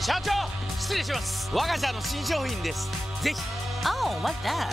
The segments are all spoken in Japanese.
社長失礼します。我が社の新商品です。ぜひ。Oh, what's that?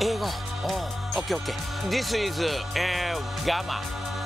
英語。おオッケーオッケー。This is えー、ガマ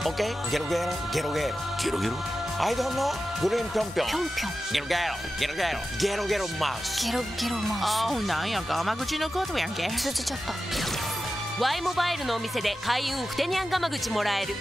オッケーゲロゲロゲロゲロゲロゲロ I don't know. グリーンぴょんぴょんぴょんぴょんゲロゲロゲロゲロゲロゲロマウスゲロゲロマ Oh, なんやガマ口のことやんけ。ウス通じちゃった Y モバイルのお店で開運ふてにゃんがま口もらえる。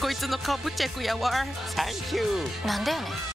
こいつのカブチェックやわ。Thank you. なんだよね